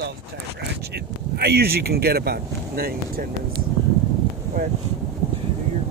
all the time, Rog. It, I usually can get about nine, ten minutes. Go ahead. Do your-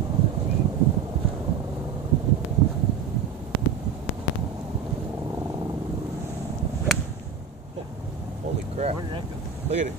Holy crap. Where did that go? Look at it.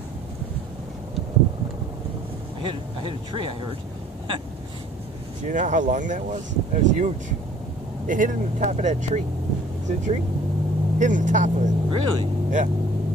I hit, a, I hit a tree, I heard. Do you know how long that was? That was huge. It hit in the top of that tree. See the tree? Hit in the top of it. Really? Yeah.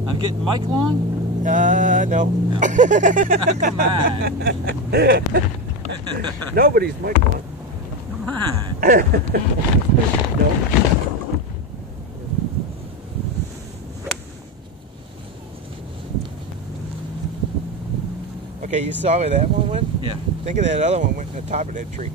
I'm getting Mike long? Uh, no. Come on. Nobody's Mike Long. Come on. No. Okay, you saw where that one went? Yeah. Think of that other one went in the top of that tree.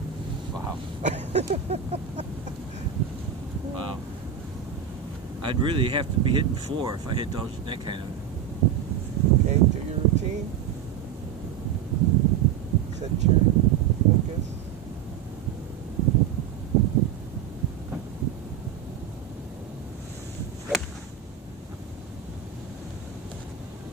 Wow. wow. I'd really have to be hitting four if I hit those that kind of. Okay, do your routine. Set your focus.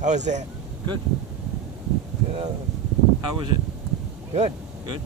How was that? Good. Uh, How was it? good. Good.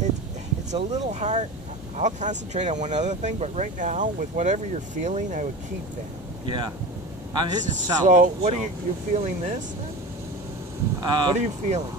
It, it's a little hard. I'll concentrate on one other thing, but right now, with whatever you're feeling, I would keep that. Yeah. I'm hitting solid. So, what are you you feeling this? Uh, what are you feeling?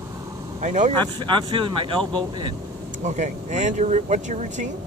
I know you're I'm, f- I'm feeling my elbow in. okay. And your what's your routine?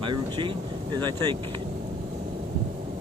My routine is I take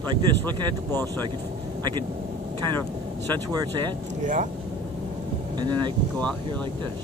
like this, looking at the ball, so I can I can kind of sense where it's at, Yeah. and then I go out here like this.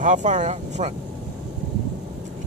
How far out in front?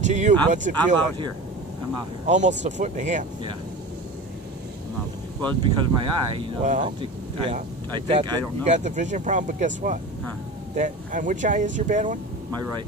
To you, I'm, what's it I'm feel out like? here. I'm out here. Almost a foot and a half. Yeah. I'm out. Well, it's because of my eye, you know. Well, I think, yeah. I, I think the, I don't know. you got the vision problem, but guess what? Huh. That and which eye is your bad one? my right.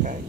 Okay.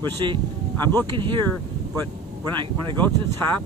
But see, I'm looking here, but when I when I go to the top,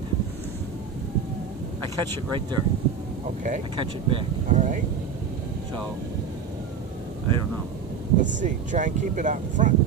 I catch it right there. Okay. I catch it back. All right. So I don't know. Let's see. Try and keep it out in front.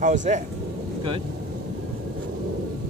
How is that? Good.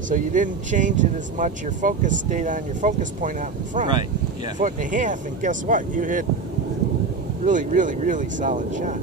So you didn't change it as much. Your focus stayed on your focus point out in front. Right. Yeah. Foot and a half, and guess what? You hit really, really, really solid shot.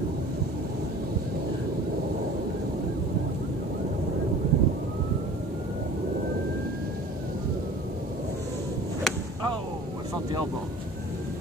Oh, I felt the elbow.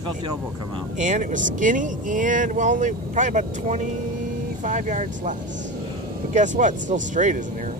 Felt the elbow come out. And it was skinny, and well, only probably about 25 yards less. But guess what? Still straight as an arrow.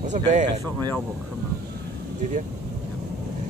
Wasn't bad. I felt my elbow come out. Did you?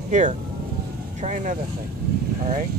Here, try another thing. All right.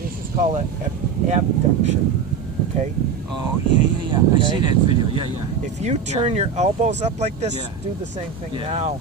This is called a, a- abduction. Okay. Oh yeah, yeah, yeah. I see that video. Yeah, yeah. If you turn your elbows up like this, Yeah. do the same thing Yeah. now.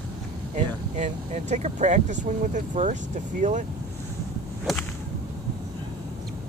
And, and and take a practice swing with it first to feel it.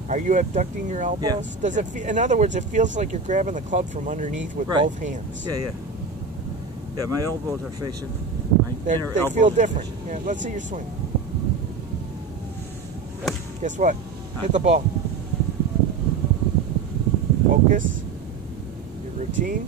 Are you abducting your elbows? Yeah. Does it? Fe- in other words, it feels like you're grabbing the club from underneath with Right. both hands. Yeah, yeah. Yeah, my elbows are facing my They, inner they elbows feel different. Yeah, let's see your swing. Guess what? Huh. Hit the ball. Focus. Your routine.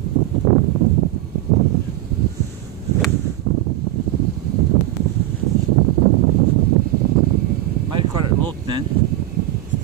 Might have caught it a little thin.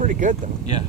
Pretty good though. Yeah.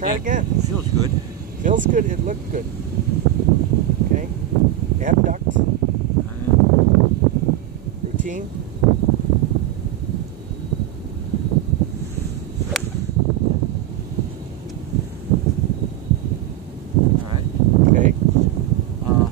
Try Yeah, it again. Feels good. Feels good. It looked good. Okay. Abduct. Uh, Routine. all right. Okay. Uh,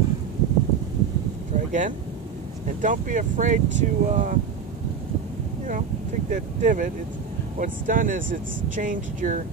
Try again. And don't be afraid to, uh, you know, take that divot. It's what's done is it's changed your.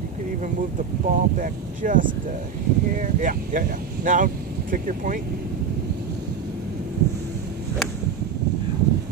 You could even move the ball back just a hair. Yeah, yeah, yeah. Now pick your point.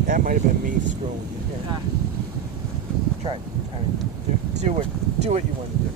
That might have been me scrolling. Here, ah, try it. All right. Do, do what do what you want to do.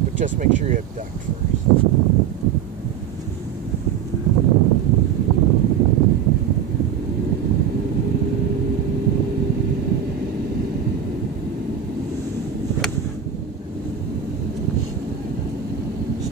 But just make sure you abduct first.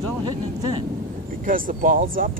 still hitting it thin. Because the ball's up.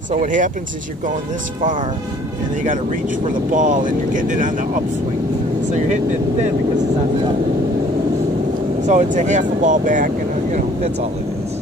So what happens is you're going this far, and then you got to reach for the ball, and you're getting it on the upswing. So you're hitting it thin because it's on the up. So it's a half a ball back, and uh, you know that's all it is.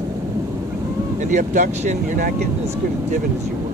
And the abduction, you're not getting as good a divot as you were.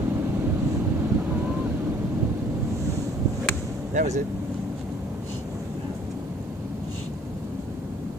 That was it.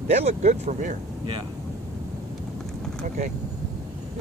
That looked good from here. Yeah. Okay.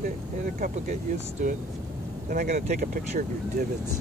Hit a, couple, get used to it. Then I'm going to take a picture of your divots.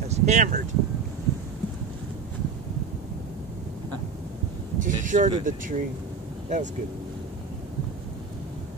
That's hammered. Just That's short of the tree. That was good.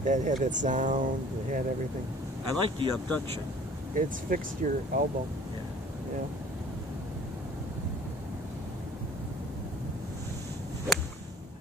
That had that sound. It had everything. I like the abduction. It's fixed your elbow.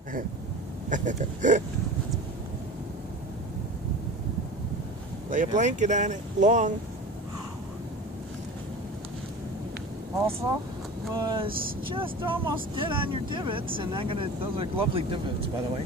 Yeah. Yeah. Lay a blanket on it, long. Also, was just almost dead on your divots, and I'm gonna. Those are lovely divots, by the way.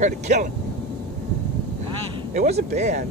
Try to kill it. Ah. It wasn't bad.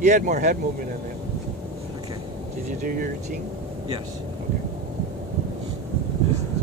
You had more head movement in that. Okay. Did you do your routine? Yes. Okay.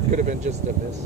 Could have been just a miss.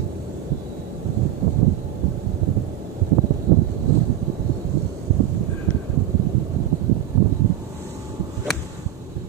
Yep.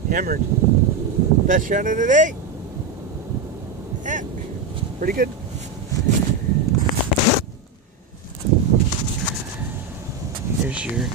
Hammered. Best shot of the day. Yeah. Pretty good. Here's your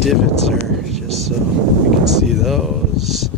divots are just so we can see those.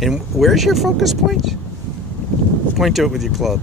And where's your focus point? Point to it with your club.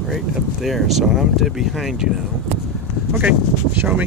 Right up there. So I'm dead behind you now. Okay, show me.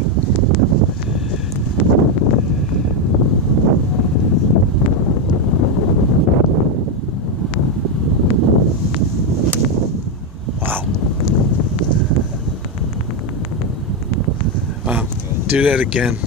Do that again.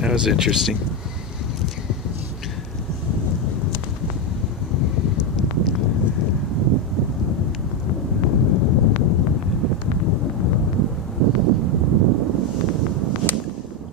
That was interesting.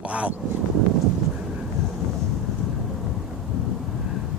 Wow.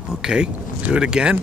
Okay, do it again.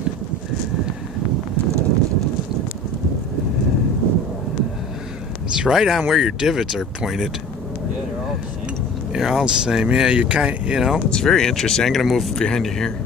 It's right on where your divots are pointed. Yeah, they're all the same. They're all the same. Yeah, you kind you know, it's very interesting. I'm going to move behind you here.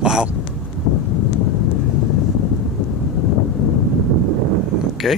Wow. Okay.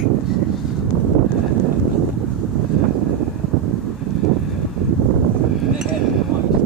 They had it point.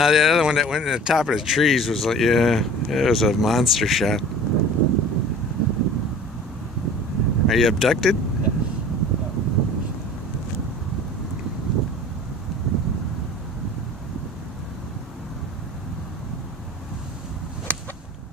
Now the other one that went in the top of the trees was like, yeah, it was a monster shot. Are you abducted?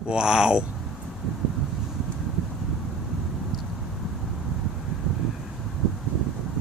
Wow.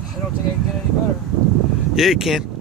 I don't think I can get any better. Yeah, you can.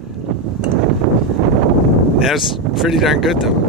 That's pretty darn good though.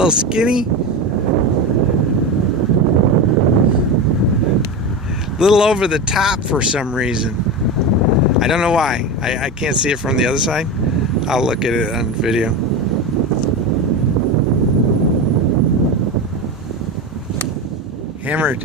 little skinny. Little over the top for some reason. I don't know why. I, I can't see it from the other side. I'll look at it on video. Hammered.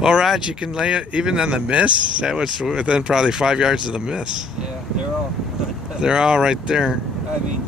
Well, Rog, you can lay it even on the miss. That was within probably five yards of the miss. Yeah, they're all. They're all right there. I mean,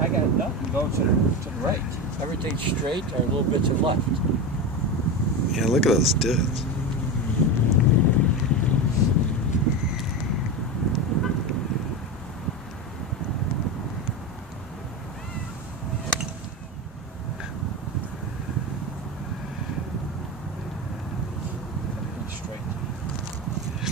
I got nothing going to the, to the right. Everything's straight or a little bit to the left. Yeah, look at those divots.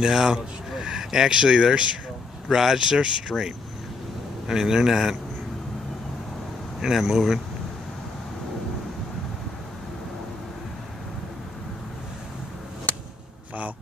No, actually, they're s- Rog. They're straight. I mean, they're not. They're not moving. Wow.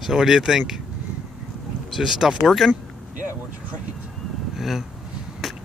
So, what do you think? Is this stuff working? Yeah, it works great. Yeah.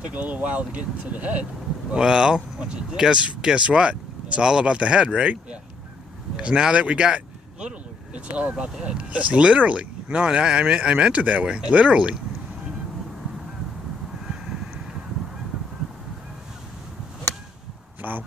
Took a little while to get to the head. Well, once it did, guess guess what? It's all about the head, right? Yeah. 'Cause now that we got literally, it's all about the head. It's literally. No, I, I, meant, I meant it that way. Literally. Wow.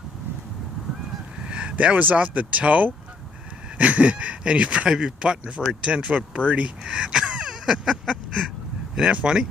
That was off the toe. and you'd probably be putting for a 10 foot birdie. Isn't that funny?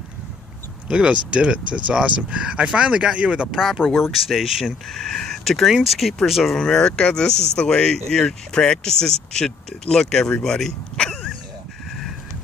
Look at those divots. That's awesome. I finally got you with a proper workstation. To Greenskeepers of America, this is the way your practices should look, everybody.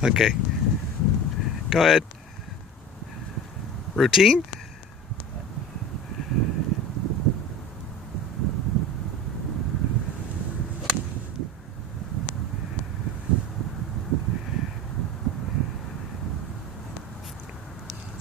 Okay. Go ahead. Routine?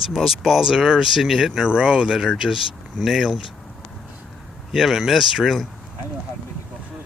It's the most balls I've ever seen you hit in a row that are just nailed. You haven't missed, really. I know how to make it go further.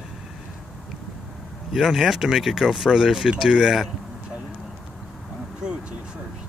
You don't have to make it go further if you do that. I'm gonna prove it to you first.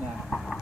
Now,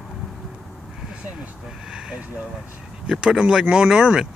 the same as the, as the other ones. You're putting them like Moe Norman.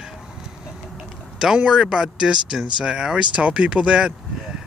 Don't worry about distance. I always tell people that.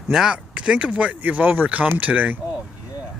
Now, think of what you've overcome today. Oh yeah.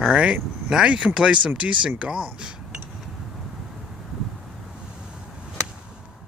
All right. Now you can play some decent golf.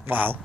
Wow.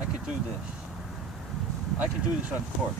I could do this. I could do this on course.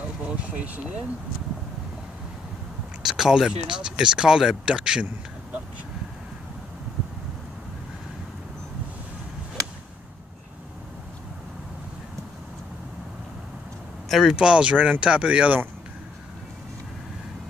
Elbows facing in. It's called up. it's called. Abduction. Every ball's right on top of the other one.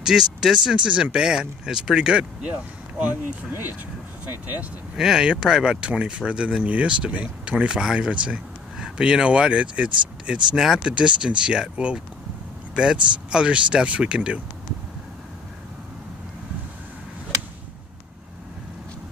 Dis- distance isn't bad. It's pretty good. Yeah. Well, I mean, for me, it's fantastic. Yeah, you're probably about 20 further than you used to be. 25, I'd say. But you know what? It, it's it's not the distance yet. Well, that's other steps we can do.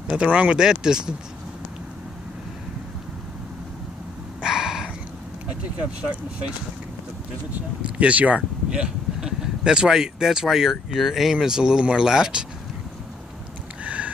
Nothing wrong with that distance. I think I'm starting to face the, the divots now. Yes, you are. Yeah. That's why that's why your your aim is a little more left.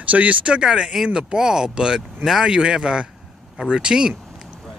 So you still got to aim the ball, but now you have a a routine. Right.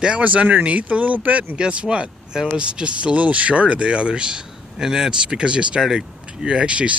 That was underneath a little bit, and guess what? That was just a little short of the others, and that's because you started. You're actually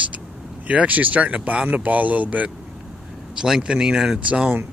you're actually starting to bomb the ball a little bit. It's lengthening on its own.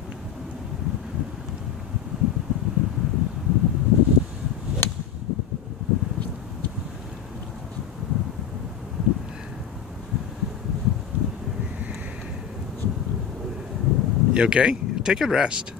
You okay? Take a rest.